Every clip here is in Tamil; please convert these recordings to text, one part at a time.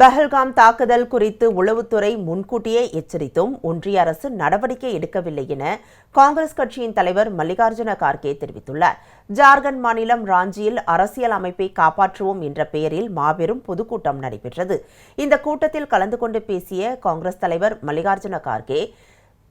பஹல்காம் தாக்குதல் குறித்து உளவுத்துறை முன்கூட்டியே எச்சரித்தும் ஒன்றிய அரசு நடவடிக்கை எடுக்கவில்லை என காங்கிரஸ் கட்சியின் தலைவர் மல்லிகார்ஜுன கார்கே தெரிவித்துள்ளார். ஜார்க்கண்ட் மாநிலம் ராஞ்சியில் அரசியல் அமைப்பை காப்பாற்றுவோம் என்ற பெயரில் மாபெரும் பொதுக்கூட்டம் நடைபெற்றது. இந்த கூட்டத்தில் கலந்து கொண்டு பேசிய காங்கிரஸ் தலைவர் மல்லிகார்ஜுன கார்கே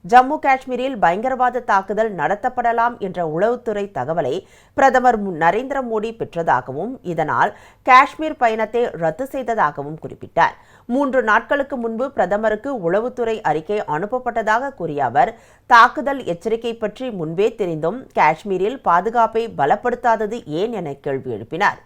ஜம்மு காஷ்மீரில் பயங்கரவாத தாக்குதல் நடத்தப்படலாம் என்ற உளவுத்துறை தகவலை பிரதமர் மு- நரேந்திர மோடி பெற்றதாகவும் இதனால் காஷ்மீர் பயணத்தை ரத்து செய்ததாகவும் குறிப்பிட்டார் மூன்று நாட்களுக்கு முன்பு பிரதமருக்கு உளவுத்துறை அறிக்கை அனுப்பப்பட்டதாக கூறிய அவர் தாக்குதல் எச்சரிக்கை பற்றி முன்பே தெரிந்தும் காஷ்மீரில் பாதுகாப்பை பலப்படுத்தாதது ஏன் என கேள்வி எழுப்பினார்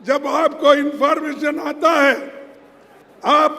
जब आपको इंफॉर्मेशन आता है आप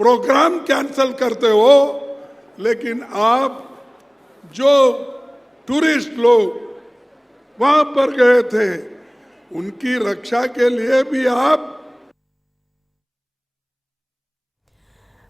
प्रोग्राम कैंसल करते हो लेकिन आप जो टूरिस्ट लोग वहां पर गए थे उनकी रक्षा के लिए भी आप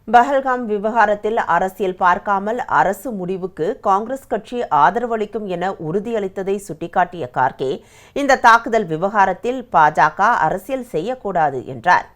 பஹல்காம் விவகாரத்தில் அரசியல் பார்க்காமல் அரசு முடிவுக்கு காங்கிரஸ் கட்சி ஆதரவளிக்கும் என உறுதியளித்ததை சுட்டிக்காட்டிய கார்கே இந்த தாக்குதல் விவகாரத்தில் பாஜக அரசியல் செய்யக்கூடாது என்றார்